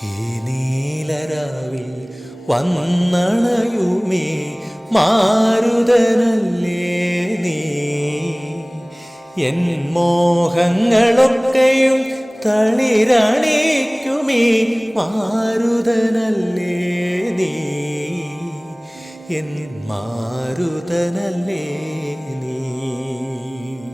ഈ നീലരാവിൽ വന്നണയുമേ മാരുതനല്ലേ നീ? എൻ മോഹങ്ങളൊക്കെയും തളിരണീക്കുമേ മാരുതനല്ലേ നീ? എൻ മാരുതനല്ലേ നീ?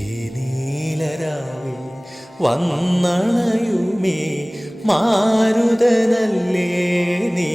ഈ നീലരാവിൽ വന്നണയുമേ മാരുതനല്ലേ നീ?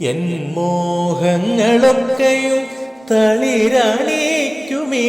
എൻ മോഹങ്ങളൊക്കെയും തളിരണീക്കുമേ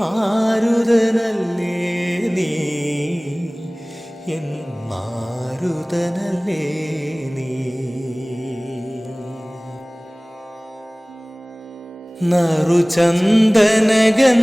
മാരുതനല്ലേ നീ? എൻ മാരുതനല്ലേ നീ?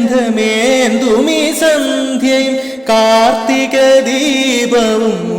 നറുചന്ദനഗന്ധമേന്തുമി സന്ധ്യയും കാർത്തിക ദീപവും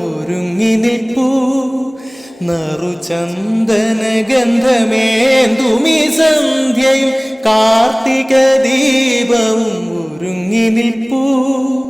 ഒരുങ്ങി നിൽപ്പൂ. നറുചന്ദനഗന്ധമേന്തുമി സന്ധ്യയും കാർത്തിക ദീപവും ഒരുങ്ങി നിൽപ്പൂ.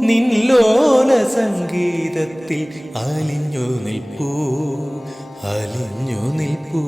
നില്ലോല സംഗീതത്തിൽ അലിഞ്ഞു നിൽപ്പൂ. അലിഞ്ഞു നിൽപ്പൂ.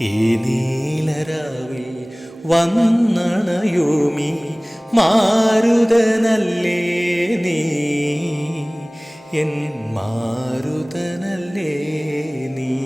ഈ നീലരാവിൽ വന്നണയോമി മാരുതനല്ലേ? എൻ മാരുതനല്ലേ നീ?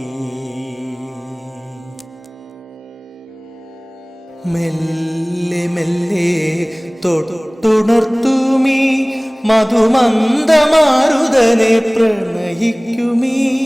മെല്ലെ മെല്ലെ തൊട്ടുണർത്തുമീ മധുമന്ദമാരുതനെ പ്രണയിക്കുമീ.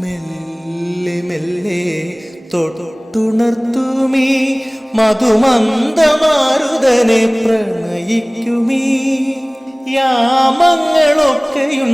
മെല്ലെ മെല്ലെ തൊട്ടുണർത്തുമീ മധുമന്ദമാരുതനെ പ്രണയിക്കുമീ. യാമങ്ങളൊക്കെയും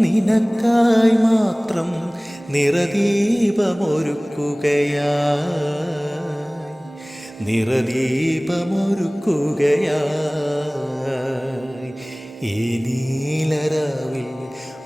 നിനക്കായി മാത്രം നിറദീപമൊരുക്കുകയായി. നിറദീപമൊരുക്കുകയായി. ഈ നീലരാവിൽ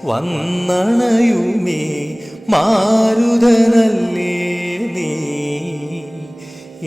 വന്നണയുമേ മാരുതനല്ലേ നീ?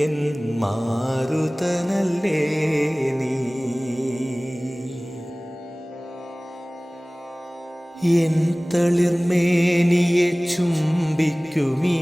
എൻ മാരുതനല്ലേ എൻ തളിർമേനിയെ ചുംബിക്കുമീ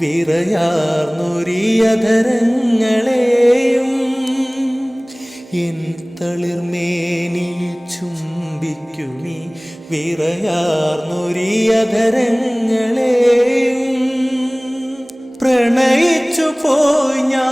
വിറയാർന്നൊരിയധരങ്ങളെയും എൻ തളിർമേനിയെ ചുംബിക്കുമീ വിറയാർന്നൊരിയധരങ്ങളെയും പ്രണയിച്ചു പോയി ഞാൻ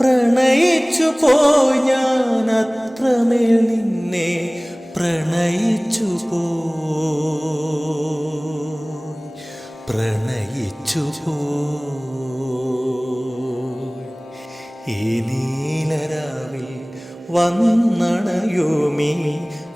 പ്രണയിച്ചു പോയി ഞാൻ അത്രമേൽ നിന്നെ പ്രണയിച്ചു പോയി പ്രണയിച്ചു പോയി ഈ നീലരാവിൽ വന്നണയോമി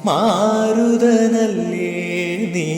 മാരുതനല്ലേ നീ?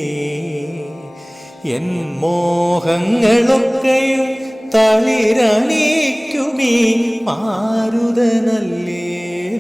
എൻ മോഹങ്ങളൊക്കെയും തളിരണീക്കുമീ മാരുതനല്ലേ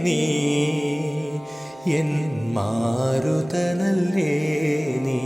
നീ? എൻ മാറുതനല്ലേ നീ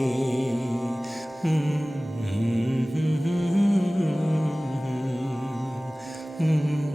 Mm-hmm.